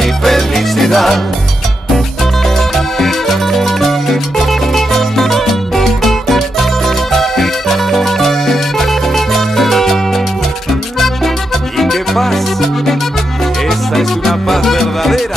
y felicidad. ¿Y qué paz? Esa es una paz verdadera.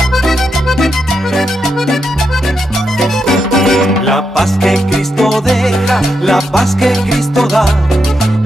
La paz que Cristo deja, la paz que Cristo da.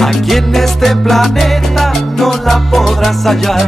Aquí en este planeta no la podrás hallar.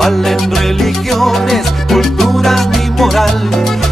Valen religiones, cultura ni moral.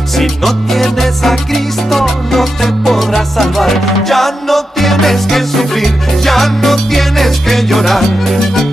Si no tienes a Cristo, no te podrás salvar. Ya no tienes que sufrir, ya no tienes que llorar.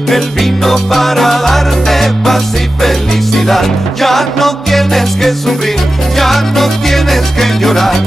Él vino para darte paz y felicidad. Ya no tienes que sufrir, ya no tienes que llorar.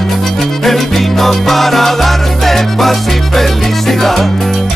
Él vino para darte paz y felicidad.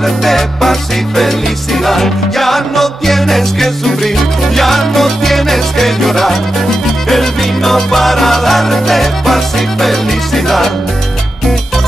Darte paz y felicidad. Ya no tienes que sufrir, ya no tienes que llorar. Él vino para darte paz y felicidad.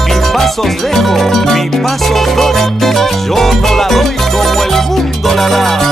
Mis pasos dejo, mis pasos doy. Yo no la doy como el mundo la da.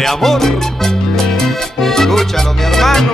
De amor. Escúchalo, mi hermano,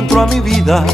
entró a mi vida,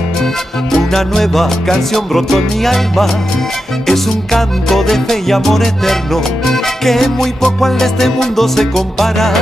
una nueva canción brotó en mi alma. Es un canto de fe y amor eterno que muy poco al de este mundo se compara.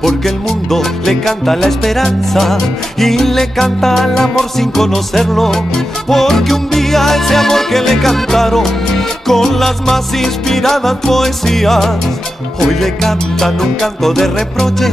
Porque el mundo le canta la esperanza y le canta al amor sin conocerlo. Porque un día ese amor que le cantaron con las más inspiradas poesías, hoy le cantan un canto de reproche,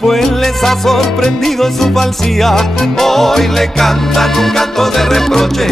pues les ha sorprendido su falsía. Hoy le cantan un canto de reproche,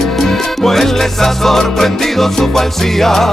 pues les ha sorprendido su falsía.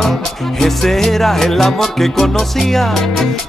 Ese era el amor que conocía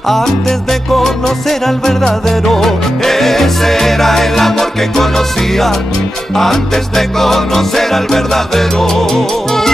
antes de conocer al verdadero. Ese era el amor que conocía antes de conocer al verdadero.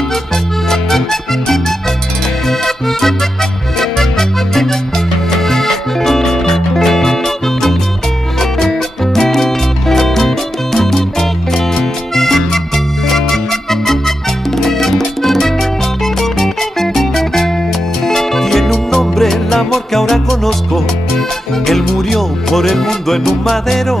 El mundo en un madero.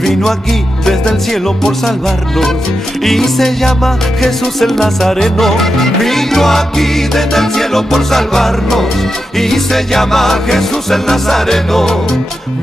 Vino aquí desde el cielo por salvarnos y se llama Jesús el Nazareno. Vino aquí desde el cielo por salvarnos y se llama Jesús el Nazareno.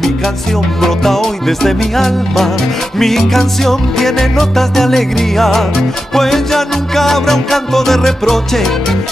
Mi canción brota hoy desde mi alma, mi canción tiene notas de alegría, pues ya nunca habrá un canto de reproche.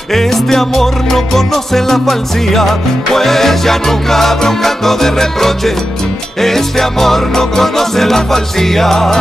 Este amor no conoce la falsía, pues ya nunca habrá un canto de reproche. Este amor no conoce la falsía.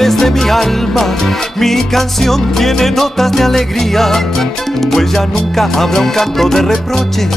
Brota hoy desde mi alma, mi canción tiene notas de alegría, pues ya nunca habrá un canto de reproche.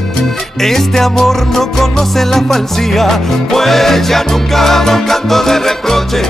Este amor no conoce la falsía, pues ya nunca habrá un canto de reproche.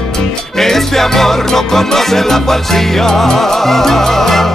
Este amor no conoce la falsía.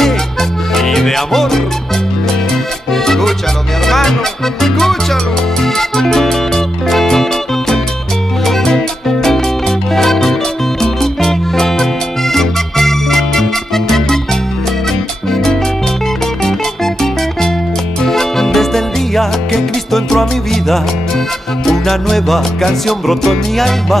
Canción brotó en mi alma.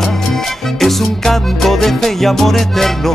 Es un canto de fe y amor eterno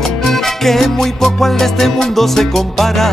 que muy poco al de este mundo se compara.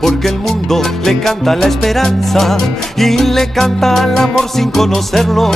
Porque el mundo le canta la esperanza y le canta al amor sin conocerlo.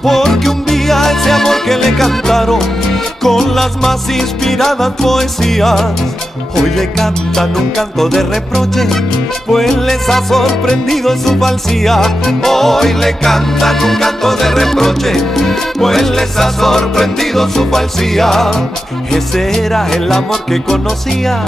Porque un día ese amor que le cantaron con las más inspiradas poesías, hoy le cantan un canto de reproche, pues les ha sorprendido su falsía. Hoy le cantan un canto de reproche, pues les ha sorprendido su falsía. Ese era el amor que conocía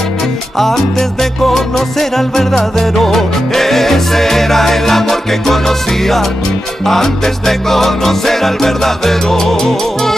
antes de conocer al verdadero. Ese era el amor que conocía antes de conocer al verdadero.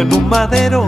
En un madero.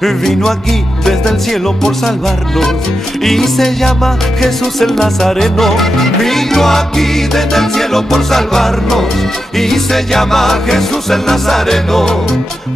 Vino aquí desde el cielo por salvarnos y se llama Jesús el Nazareno. Vino aquí desde el cielo por salvarnos y se llama Jesús el Nazareno.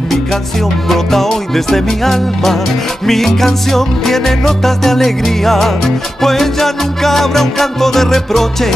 Mi canción brota hoy desde mi alma. Mi canción tiene notas de alegría, pues ya nunca habrá un canto de reproche.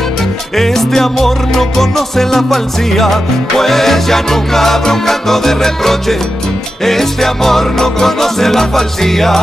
Este amor no conoce la falsía, pues ya nunca habrá un canto de reproche. Este amor no conoce la falsía.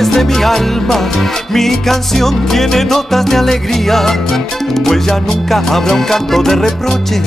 Desde mi alma, mi canción tiene notas de alegría, pues ya nunca habrá un canto de reproche.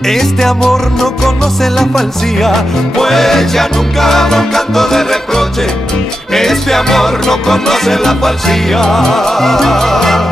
Este amor no conoce la falsía, pues ya nunca habrá un canto de reproche. Este amor no conoce la falsía.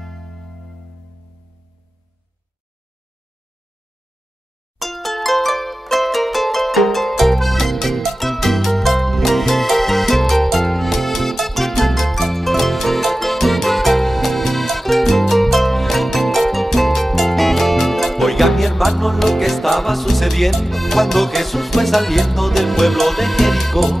Cuando Jesús fue saliendo del pueblo de Jericó.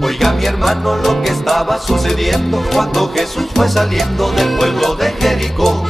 Oiga mi hermano lo que estaba sucediendo cuando Jesús fue saliendo del pueblo de Jericó.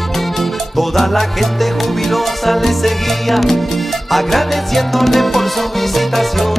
Toda la gente jubilosa le seguía, agradeciéndole por su visitación.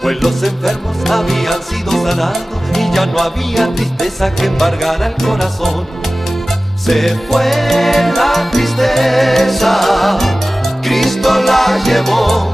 Pues los enfermos habían sido sanados y ya no había tristeza que embargara el corazón. Se fue la tristeza, Cristo la llevó.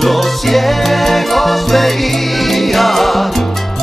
Los ciegos veían,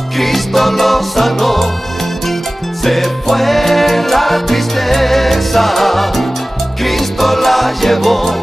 Cristo los sanó. Se fue la tristeza, Cristo la llevó.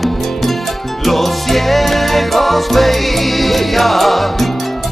Los ciegos veían,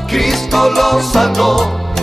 Cristo los sanó.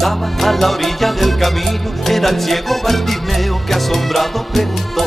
Estaba a la orilla del camino, era el ciego Bartimeo que asombrado preguntó.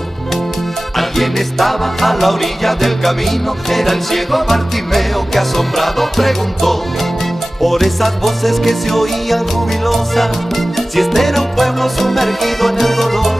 Alguien estaba a la orilla del camino, era el ciego Bartimeo que asombrado preguntó. Por esas voces que se oían jubilosas, si este era un pueblo sumergido en el dolor.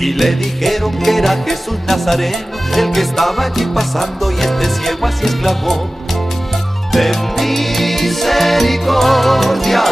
Y le dijeron que era Jesús Nazareno, el que estaba allí pasando y este ciego así exclamó. Ten misericordia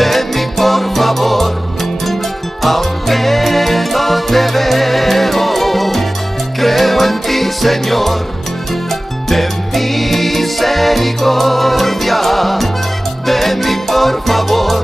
de mí por favor, aunque no te veo, creo en ti Señor, de misericordia, de mí por favor,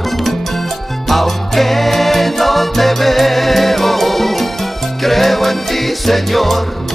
aunque no te veo, creo en ti Señor.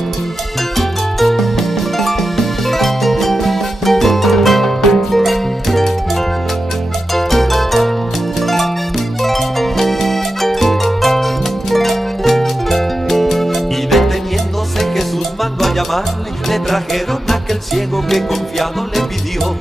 Mandó a llamarle, le trajeron aquel ciego que confiado le pidió.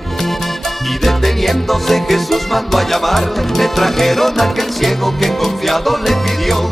Y deteniéndose Jesús mandó a llamarle, le trajeron aquel ciego que confiado le pidió.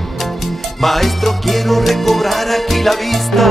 Maestro, quiero recobrar aquí la vista.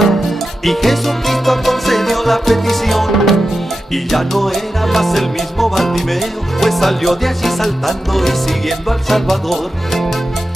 Y Jesucristo concedió la petición. Y ya no era más el mismo Bartimeo, pues salió de allí saltando y siguiendo al Salvador.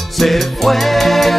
Se fue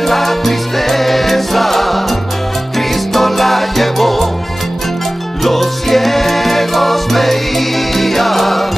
la tristeza, Los ciegos veían,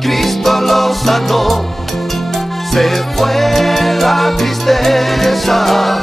Cristo los sanó. Se fue la tristeza,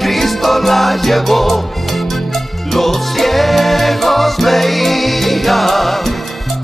Cristo la llevó. Los ciegos veían,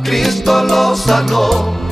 Cristo los sanó.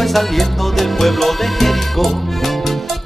Fue saliendo del pueblo de Jericó.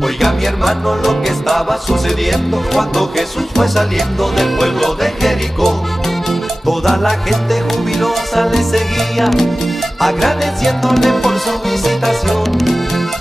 Oiga mi hermano lo que estaba sucediendo cuando Jesús fue saliendo del pueblo de Jericó. Toda la gente jubilosa le seguía, agradeciéndole por su visitación.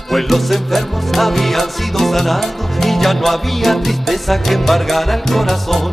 Pues los enfermos habían sido sanados y ya no había tristeza que embargara el corazón.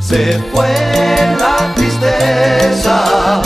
Se fue la tristeza,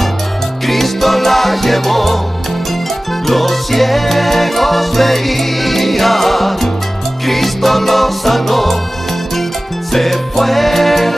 Cristo la llevó. Los ciegos veían, Cristo los sanó. Se fue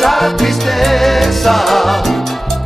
la tristeza,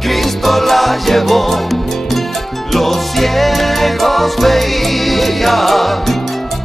Cristo la llevó. Los ciegos veían,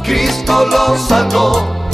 Cristo los sanó.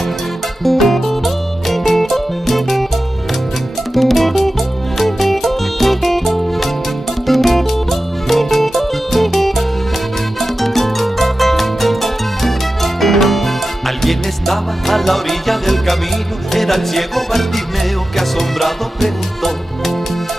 A la orilla del camino, era el ciego Bartimeo que asombrado preguntó.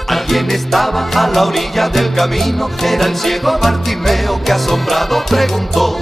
Alguien estaba a la orilla del camino, era el ciego Bartimeo que asombrado preguntó.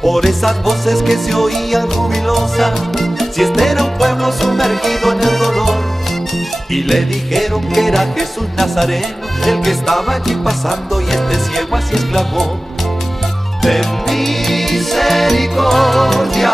Por esas voces que se oían jubilosas, si este era un pueblo sumergido en el dolor. Y le dijeron que era Jesús Nazareno, el que estaba allí pasando y este ciego así exclamó. Ten misericordia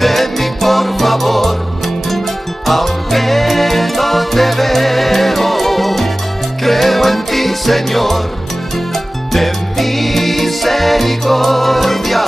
de mí, por favor, aunque no te veo, creo en ti, Señor. Ten misericordia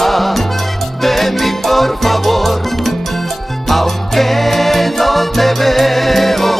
de mí, por favor, aunque no te veo,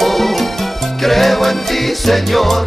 creo en ti, Señor.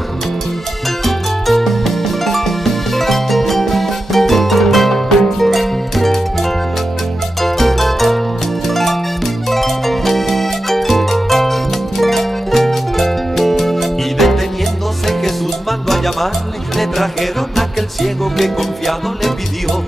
Trajeron a aquel ciego que confiado le pidió.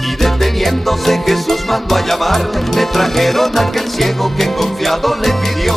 Y deteniéndose Jesús mandó a llamarle, le trajeron a aquel ciego que confiado le pidió.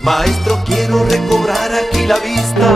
Maestro, quiero recobrar aquí la vista.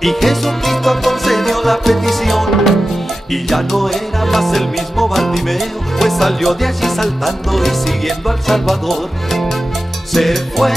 Y Jesucristo concedió la petición. Y ya no era más el mismo Bartimeo, pues salió de allí saltando y siguiendo al Salvador. Se fue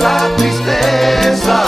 la tristeza,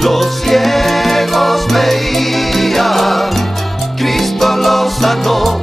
Los ciegos veían, Cristo los sanó.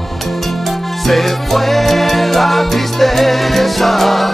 Se fue la tristeza,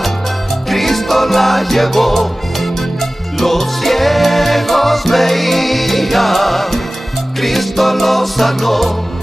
Cristo la llevó. Los ciegos veían, Cristo los sanó.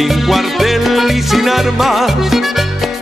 Sin cuartel y sin armas,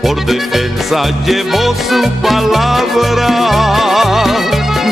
por defensa llevó su palabra.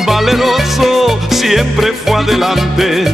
Valeroso siempre fue adelante,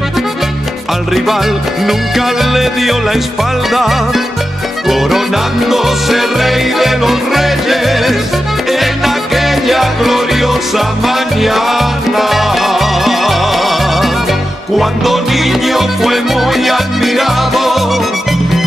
al rival nunca le dio la espalda coronándose rey de los reyes en aquella gloriosa mañana. Cuando niño fue muy admirado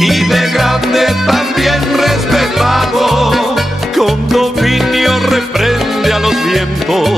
y de grande también respetado, con dominio reprende a los vientos,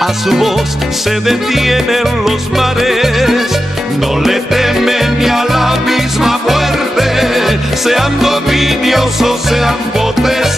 a su voz se detienen los mares, no le temen ni a la misma muerte, sean dominios o sean potestades.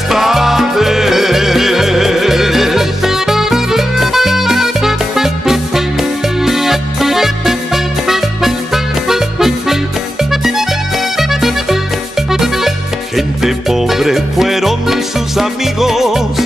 Sus amigos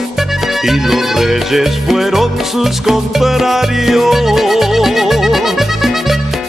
y los reyes fueron sus contrarios.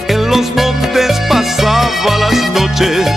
En los montes pasaba las noches,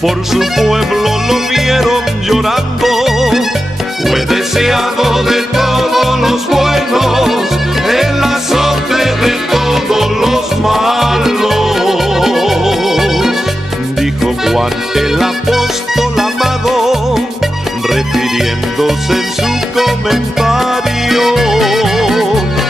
por su pueblo lo vieron llorando. Fue deseado de todos los buenos, el azote de todos los malos. Dijo Juan el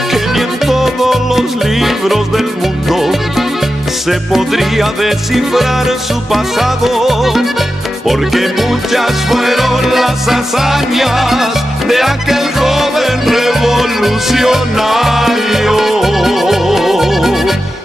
que ni en todos los libros del mundo se podría descifrar su pasado, porque muchas fueron las hazañas de aquel joven revolucionario.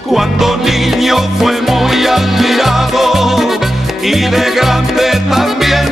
Cuando niño fue muy admirado y de grande también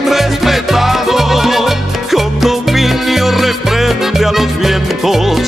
los vientos,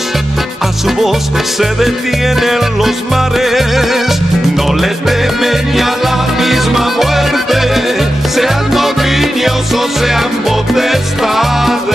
a su voz se detienen los mares. No le teme ni a la misma muerte, sean dominios o sean potestades.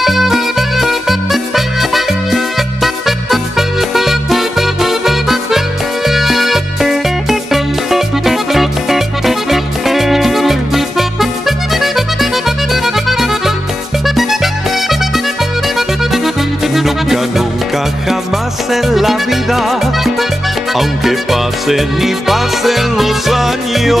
Pasen y pasen los años,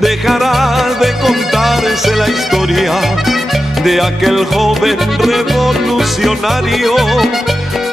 dejará de contarse la historia de aquel joven revolucionario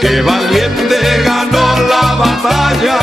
que valiente ganó la batalla,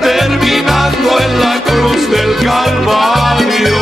terminando en la cruz del Calvario.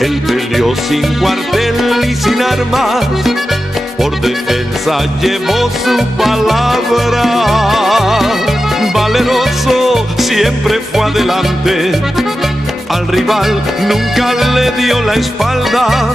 Él peleó sin cuartel y sin armas, por defensa llevó su palabra. Valeroso siempre fue adelante, al rival nunca le dio la espalda,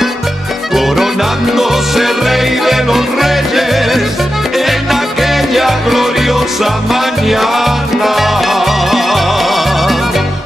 coronándose rey de los reyes en aquella gloriosa mañana.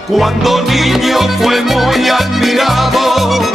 Cuando niño fue muy admirado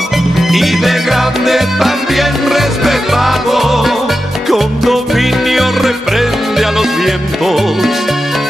y de grande también respetado. Con dominio reprende a los vientos,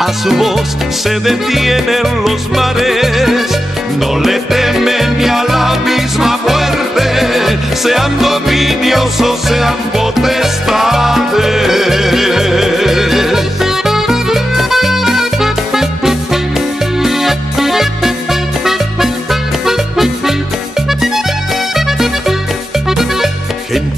a su voz se detienen los mares. No le temen ni a la misma muerte, sean dominios o sean potestades.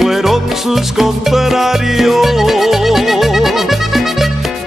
Fueron sus contrarios.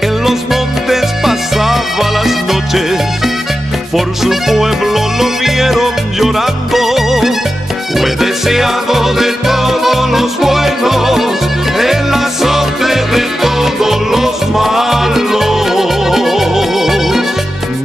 En los montes pasaba las noches, por su pueblo lo vieron llorando. de todos los buenos, el azote de todos los malos.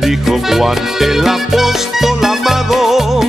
Dijo Juan el apóstol amado,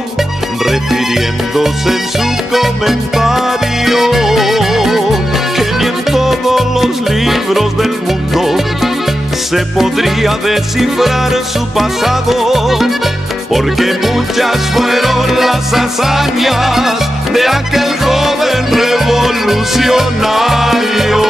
refiriéndose en su comentario, que ni en todos los libros del mundo se podría descifrar su pasado porque muchas fueron las hazañas de aquel joven revolucionario.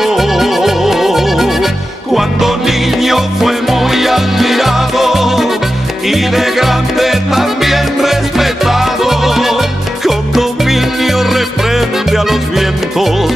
Cuando niño fue muy admirado y de grande los vientos,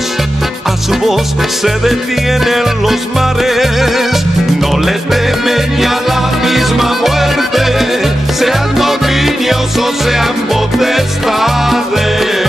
a su voz se detienen los mares, no le teme ni a la misma muerte sean dominios o sean potestades.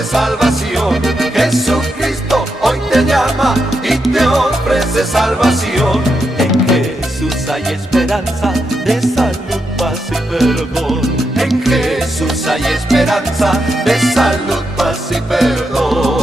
de salvación. Jesucristo hoy te llama y te ofrece salvación. En Jesús hay esperanza de salud, paz y perdón. En Jesús hay esperanza de salud, paz y perdón.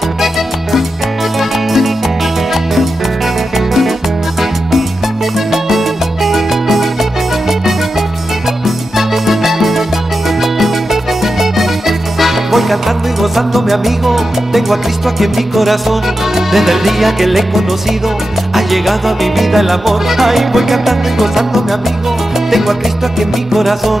Desde el día que le he conocido Ha llegado a mi vida el amor. Ay, voy cantando y gozando mi amigo. Tengo a Cristo aquí en mi corazón.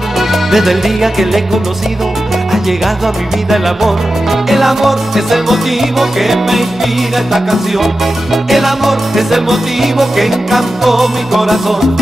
Desde el día que le he conocido Ha llegado a mi vida el amor. El amor es el motivo que me inspira esta canción. El amor es el motivo que encantó mi corazón.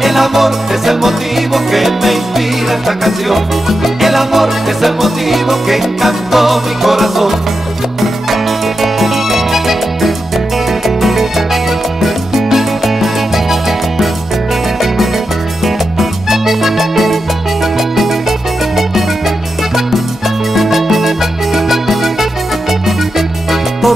El amor es el motivo que me inspira esta canción. El amor es el motivo que encantó mi corazón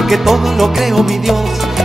porque todo lo creo mi Dios.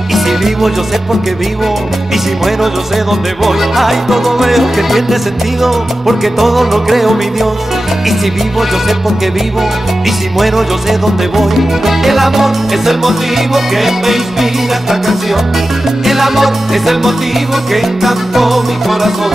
Y si vivo yo sé por qué vivo, y si muero yo sé dónde voy. Ay, todo veo que tiene sentido, porque todo lo creo mi Dios. Y si vivo yo sé por qué vivo, y si muero yo sé dónde voy. El amor es el motivo que me inspira esta canción. El amor es el motivo que encantó mi corazón.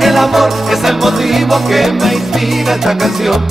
El amor es el motivo que me inspira esta canción.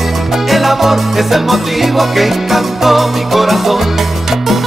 El amor es el motivo que encantó mi corazón.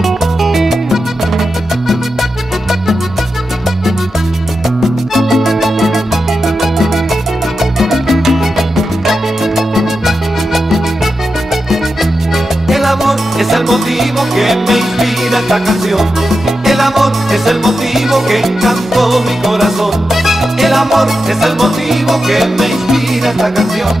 Que me inspira esta canción.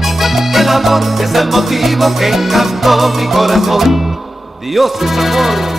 El amor es el motivo que encantó mi corazón. Dios es amor.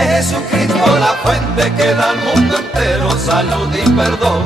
Es Jesucristo la fuente que da al mundo entero salud y perdón.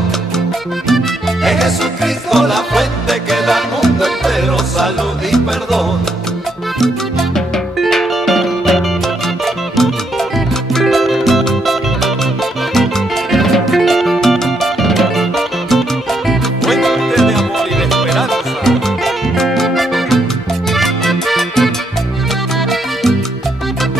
Es Jesucristo la fuente que da al mundo entero salud y perdón.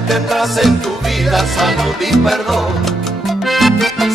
Tendrás en tu vida salud y perdón.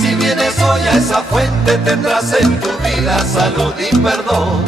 Si vienes hoy a esa fuente tendrás en tu vida salud y perdón.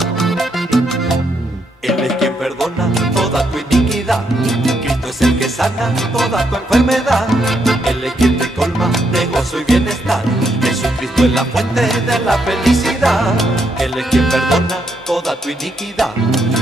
Él es quien perdona toda tu iniquidad. Cristo es el que sana toda tu enfermedad. Él es quien te colma de gozo y bienestar. Jesucristo es la fuente de la felicidad. Él es quien perdona toda tu iniquidad.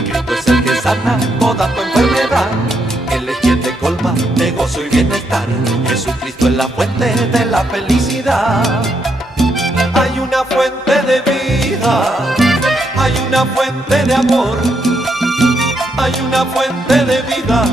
Cristo es el que sana toda tu enfermedad. Jesucristo es la fuente de la felicidad. Hay una fuente de vida, hay una fuente de amor, hay una fuente de vida,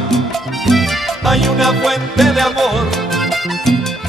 hay una fuente de amor.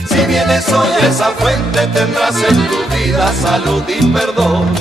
Si vienes hoy a esa fuente tendrás en tu vida salud y perdón.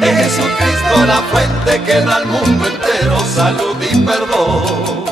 Es Jesucristo la fuente que da al mundo entero salud y perdón.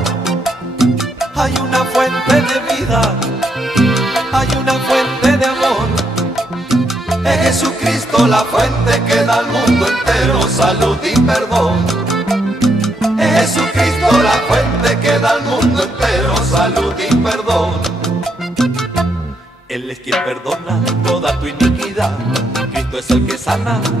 El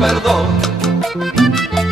perdón.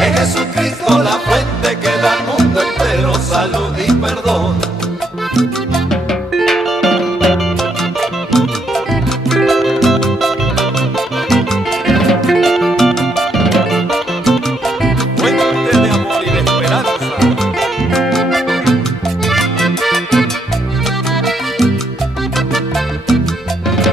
Es Jesucristo la fuente que da al mundo entero salud y perdón.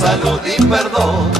Salud y perdón.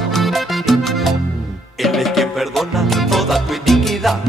Él es quien perdona toda tu iniquidad.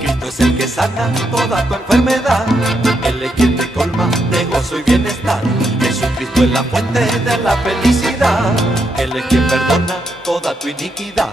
Cristo es el que sana toda tu enfermedad. Él es quien te colma de gozo y bienestar. Jesucristo es la fuente de la felicidad. Él es quien perdona toda tu iniquidad.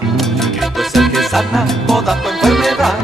Cristo es el que sana toda tu enfermedad.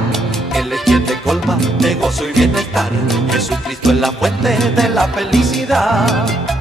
Él es quien te colma de gozo y bienestar. Jesucristo es la fuente de la felicidad.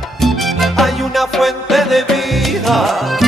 Hay una fuente de vida,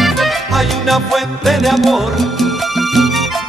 hay una fuente de amor,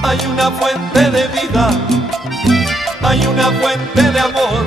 hay una fuente de vida, hay una fuente de amor.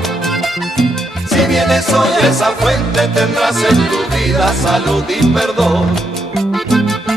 Si vienes hoy esa fuente tendrás en tu vida salud y perdón.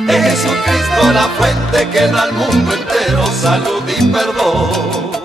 Es Jesucristo la fuente que da al mundo entero salud y perdón.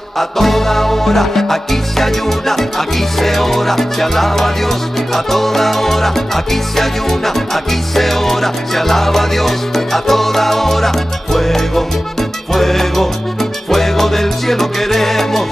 a toda hora, aquí se ayuna, aquí se ora, se alaba a Dios a toda hora, aquí se ayuna, aquí se ora, se alaba a Dios a toda hora. Fuego, fuego, fuego del cielo queremos,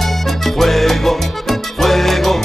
fuego, fuego,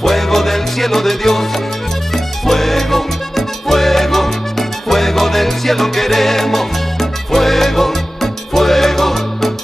fuego del cielo de Dios. Cielo queremos, fuego, fuego,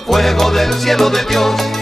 fuego del cielo de Dios.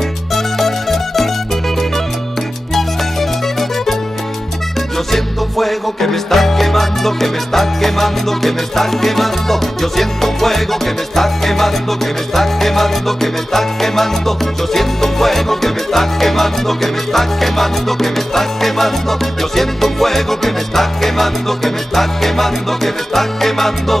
Que me está quemando. Yo siento fuego que me está quemando, que me está quemando, que me está quemando. Yo siento fuego que me está quemando, que me está quemando, que me está quemando. Yo siento fuego que me está quemando, que me está quemando, que me está quemando.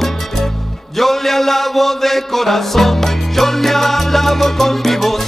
Yo le alabo de corazón, yo le alabo con mi voz,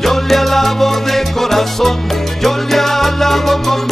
yo le alabo de corazón, yo le alabo con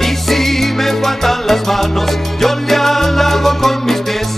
y si me faltan las manos, yo le alabo con mis pies.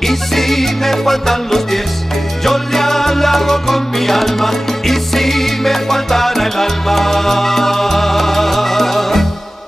Y si me faltan los pies, yo le alabo con mi alma. Y si me faltara el alma,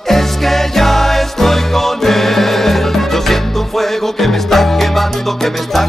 es que ya estoy con él. Yo siento un fuego que me está quemando, que me está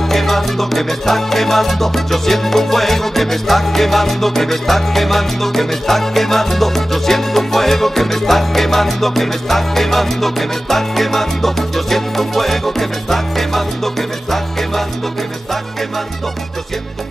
que me está quemando. Yo siento un fuego que me está quemando, que me está quemando, que me está quemando. Yo siento un fuego que me está quemando, que me está quemando, que me está quemando. Yo siento un fuego que me está quemando, que me está quemando, que me está quemando. Yo siento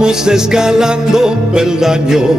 Vamos escalando peldaños.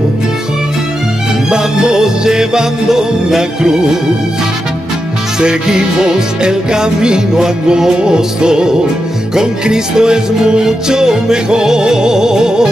Vamos llevando la cruz. Seguimos el camino angosto. Con Cristo es mucho mejor.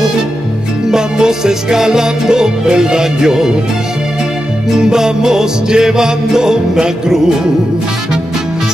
Vamos escalando peldaños vamos llevando una cruz.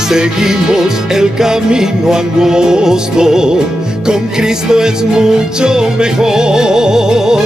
Seguimos el camino angosto, con Cristo es mucho mejor.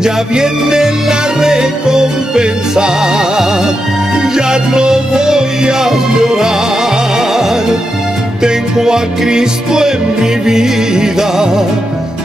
Ya viene la recompensa, ya no voy a llorar. Tengo a Cristo en mi vida,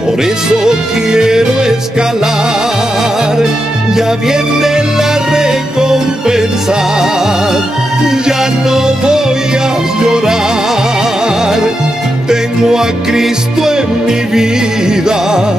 por eso quiero escalar. Ya viene la recompensa, ya no voy a llorar. Tengo a Cristo en mi vida,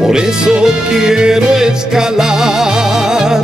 por eso quiero escalar.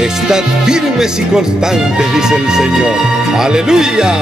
Estad firmes y constantes, dice el Señor. Aleluya.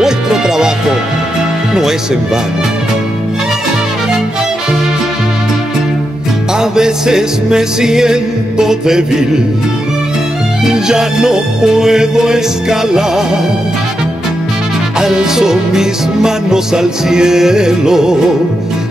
Vuestro trabajo no es en vano. A veces me siento débil, ya no puedo escalar. Alzo mis manos al cielo,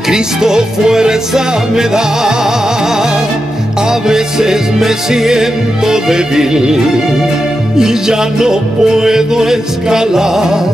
Cristo fuerza me da. A veces me siento débil y ya no puedo escalar.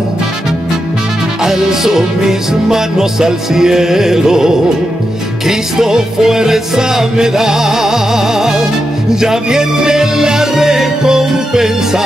Alzo mis manos al cielo, Cristo fuerza me da. Ya viene recompensa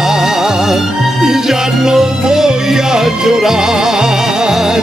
y ya no voy a llorar.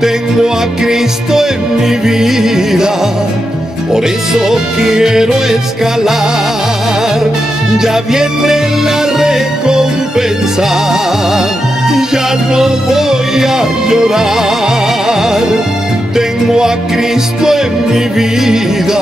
Tengo a Cristo en mi vida, por eso quiero escalar. Ya viene la recompensa y ya no voy a llorar. Tengo a Cristo en mi vida,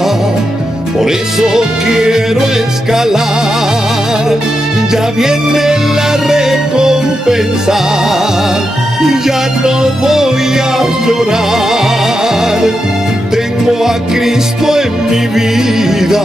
por eso quiero escalar. Ya viene la recompensa ya no voy a llorar. Tengo a Cristo en mi vida,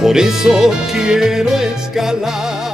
por eso quiero escalar.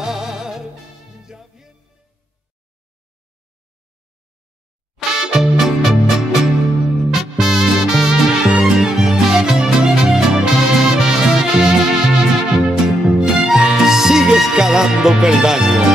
Peldaños.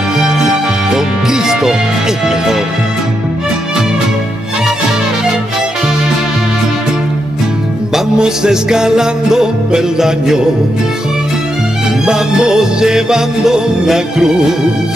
Con Cristo es mejor. Vamos escalando peldaños. Vamos llevando una cruz.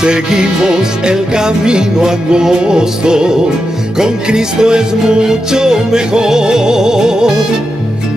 Seguimos el camino angosto. Con Cristo es mucho mejor.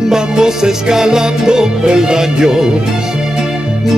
Vamos escalando peldaños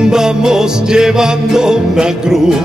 vamos llevando una cruz.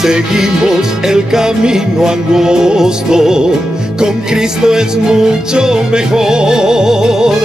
Seguimos el camino angosto, con Cristo es mucho mejor.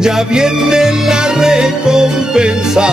Ya viene la recompensa,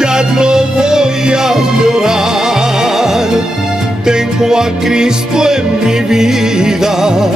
ya no voy a llorar. Tengo a Cristo en mi vida,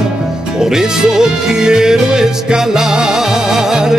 por eso quiero escalar.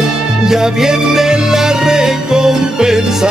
ya viene recompensa,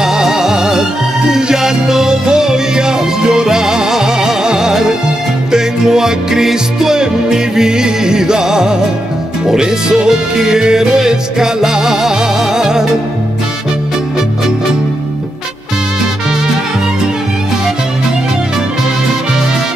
ya no voy a llorar, tengo a Cristo en mi vida, por eso quiero escalar.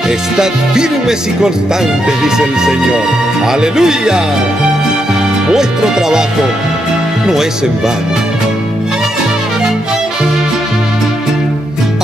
Estad firmes y constantes, dice el Señor. Aleluya. Vuestro trabajo no es en vano.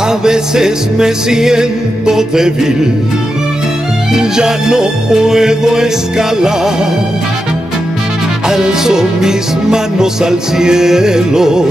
A veces me siento débil, ya no puedo escalar. Alzo mis manos al cielo,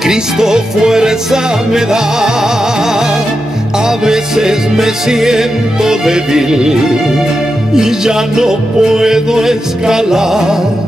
Cristo fuerza me da. A veces me siento débil. Y ya no puedo escalar.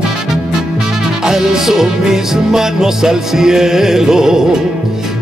Alzo mis manos al cielo,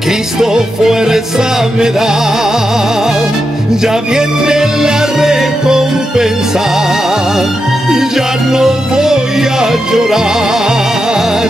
Cristo fuerza me da, ya viene la recompensa. Ya no voy a llorar,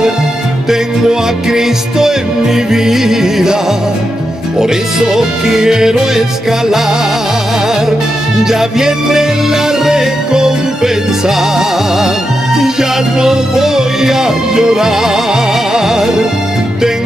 tengo a Cristo en mi vida, por eso quiero escalar, ya viene la recompensa. Ya no voy a llorar.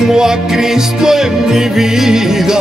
Tengo a Cristo en mi vida,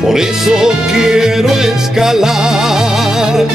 por eso quiero escalar.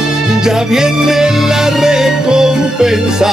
Ya viene la recompensa,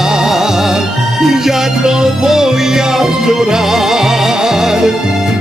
ya no voy a llorar.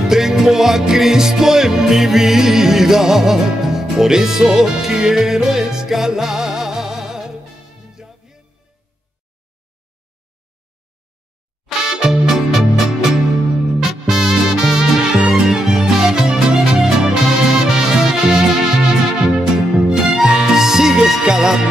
Tengo a Cristo en mi vida, por eso quiero escalar.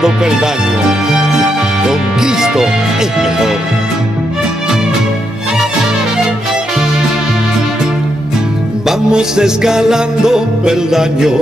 Peldaños. Con Cristo es mejor. Vamos escalando peldaños,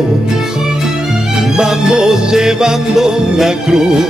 vamos llevando la cruz.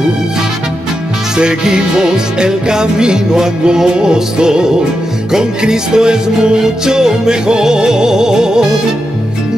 Seguimos el camino angosto, con Cristo es mucho mejor.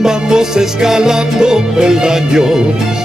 Vamos escalando peldaños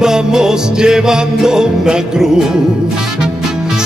vamos llevando una cruz.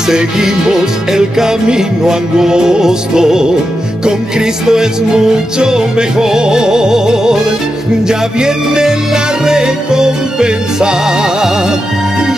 Seguimos el camino angosto, con Cristo es mucho mejor. Ya viene la recompensa,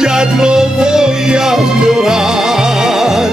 ya no voy a llorar.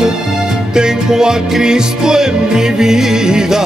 Tengo a Cristo en mi vida,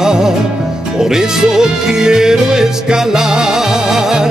por eso quiero escalar.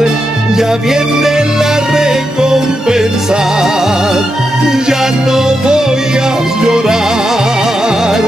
Ya viene la recompensar, ya no voy a llorar.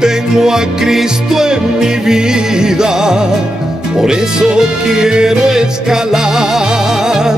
Tengo a Cristo en mi vida, por eso quiero escalar.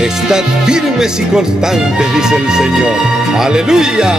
Estad firmes y constantes, dice el Señor. Aleluya.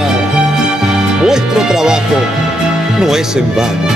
Vuestro trabajo no es en vano.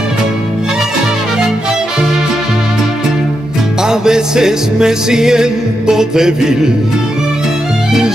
A veces me siento débil,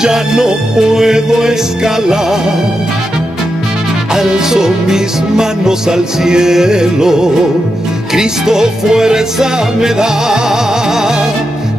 ya no puedo escalar. Alzo mis manos al cielo, Cristo fuerza me da.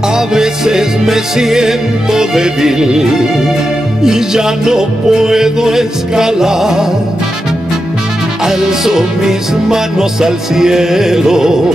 A veces me siento débil y ya no puedo escalar. Alzo mis manos al cielo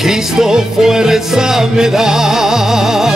Cristo fuerza me da,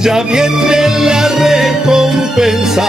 ya viene la recompensa.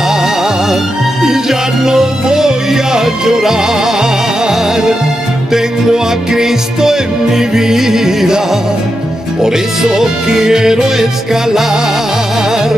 Ya no voy a llorar. Tengo a Cristo en mi vida, por eso quiero escalar.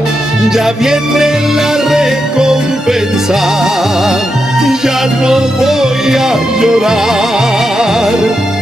Ya viene la recompensa. Ya no voy a llorar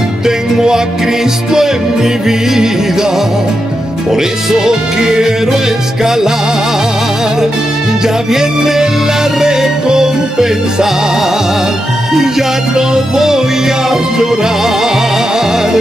tengo a Cristo en mi vida, por eso quiero escalar. Ya viene la recompensa ya no voy a llorar.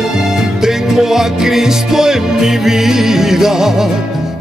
Tengo a Cristo en mi vida,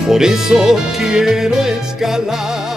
por eso quiero escalar.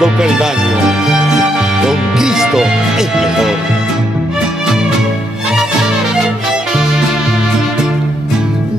Escalando peldaños, con Cristo es mejor.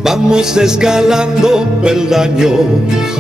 Vamos escalando peldaños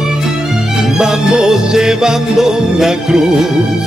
vamos llevando la cruz.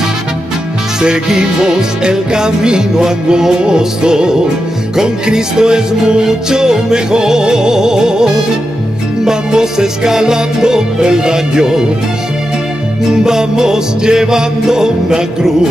Seguimos el camino angosto, con Cristo es mucho mejor. Vamos escalando peldaños, vamos llevando una cruz.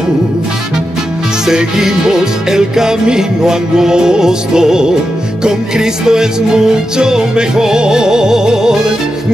Seguimos el camino angosto, con Cristo es mucho mejor.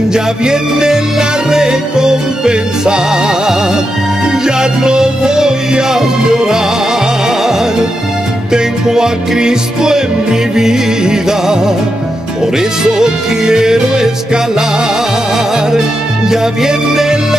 Ya viene la recompensa, ya no voy a llorar. Tengo a Cristo en mi vida, por eso quiero escalar. Ya viene la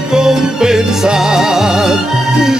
recompensa,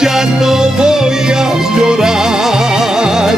ya no voy a llorar.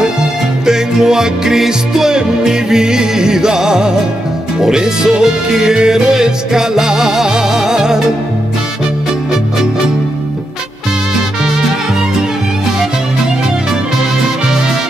Tengo a Cristo en mi vida, por eso quiero escalar.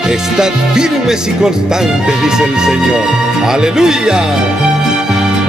Estad firmes y constantes, dice el Señor. Aleluya.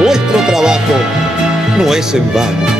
Vuestro trabajo no es en vano.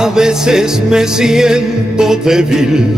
A veces me siento débil,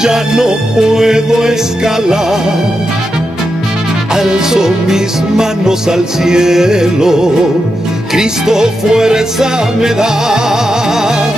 ya no puedo escalar. Alzo mis manos al cielo, Cristo fuerza me da.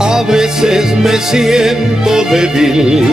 A veces me siento débil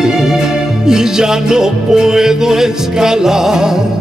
y ya no puedo escalar.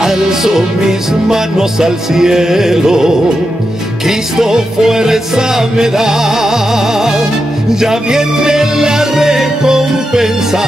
Alzo mis manos al cielo, Cristo fuerza me da. Ya viene la recompensa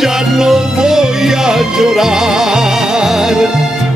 ya no voy a llorar.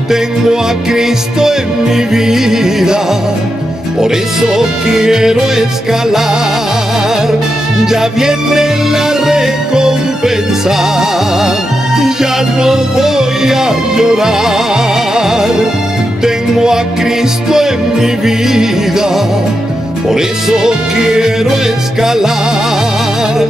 Tengo a Cristo en mi vida, por eso quiero escalar. Ya viene la recompensa ya no voy a llorar. Tengo a Cristo en mi vida, por eso quiero escalar.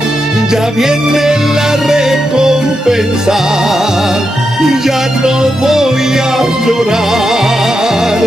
Ya viene la recompensa ya no voy a llorar.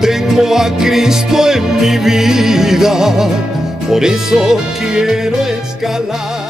Tengo a Cristo en mi vida, por eso quiero escalar.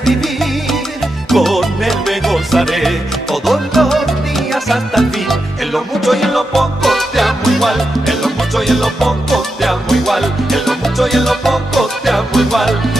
Vivir. Con él me gozaré todos los días hasta el fin. En lo mucho y en lo poco te amo igual. En lo mucho y en lo poco te amo igual. En lo mucho y en lo poco te amo igual.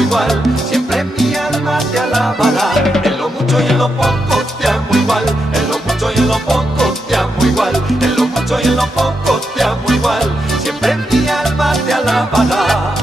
Igual, siempre mi alma te alabará, en lo mucho y en lo poco te amo igual, en lo mucho y en lo poco te amo igual, en lo mucho y en lo poco te amo igual, siempre mi alma te alabará.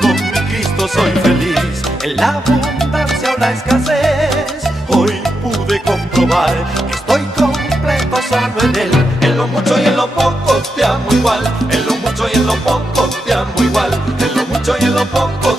Con mi Cristo soy feliz, en la abundancia la escasez, hoy pude comprobar que estoy completo solo en Él. En lo mucho y en lo poco te amo igual, en lo mucho y en lo poco te amo igual, en lo mucho y en lo poco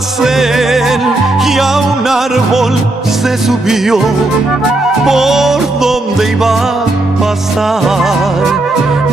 y a un árbol se subió por donde iba a pasar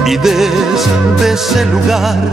y desde ese lugar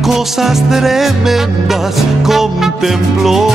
cosas tremendas contempló.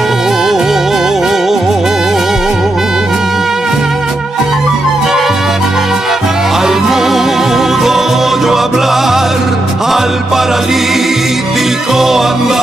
Hablar, al paralítico andar.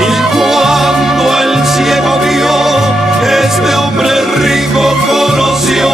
Y cuando el ciego vio, este hombre rico conoció.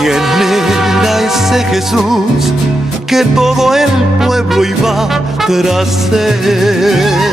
¿Quién era ese Jesús que todo el pueblo iba tras él?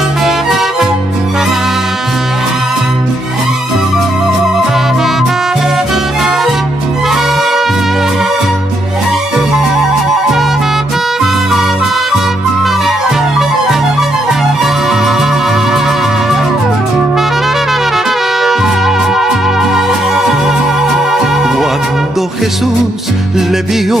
Jesús le vio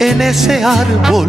en ese árbol,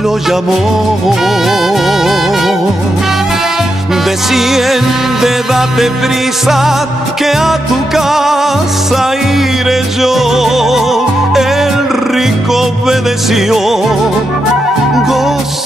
lo llamó. Desciende, date prisa, que a tu casa iré yo. El rico obedeció,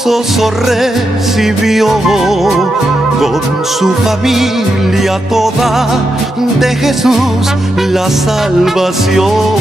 gozoso recibió con su familia toda de Jesús la salvación.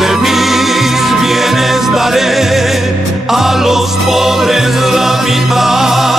De mis bienes daré a los pobres la mitad.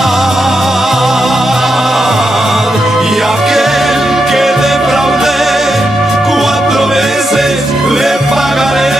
Le pagaré.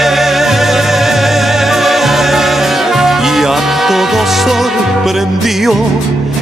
Y a todos sorprendió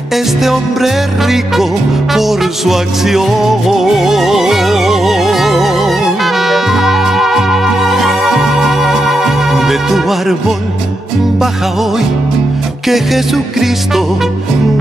este hombre rico por su acción. de tu árbol baja hoy que Jesucristo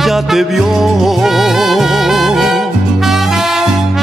ya te vio.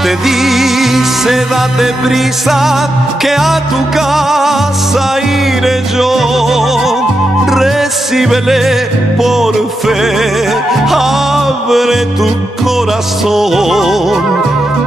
Te dice date prisa que a tu casa iré yo. Recíbele por fe, abre tu corazón,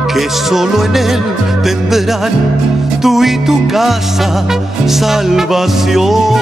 que solo en él tendrán tú y tu casa salvación.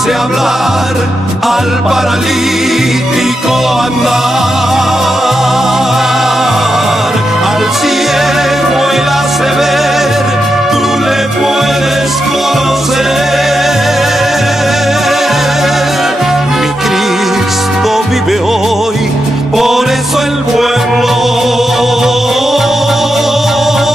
Hace hablar, al paralítico andar,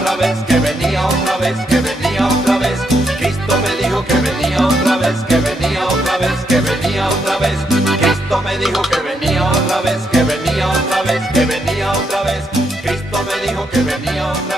otra vez, que venía otra vez, que venía otra vez. Cristo me dijo que venía otra vez, que venía otra vez, que venía otra vez. Cristo me dijo que venía otra vez, que venía otra vez, que venía otra vez. Cristo me dijo que venía otra vez.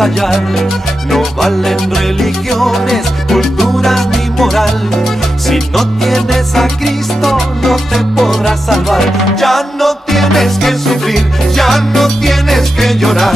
No valen religiones, cultura ni moral. Si no tienes a Cristo, no te podrás salvar. Ya no tienes que sufrir, ya no tienes que llorar.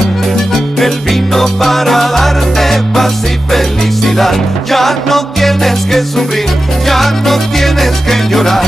El vino para darte paz y felicidad. Ya no tienes que sufrir, ya no tienes que llorar.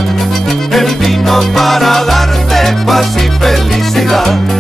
El vino para darte paz y felicidad.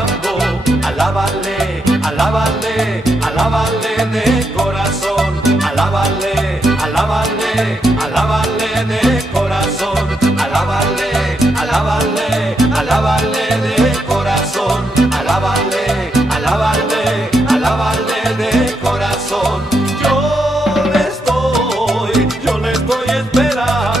자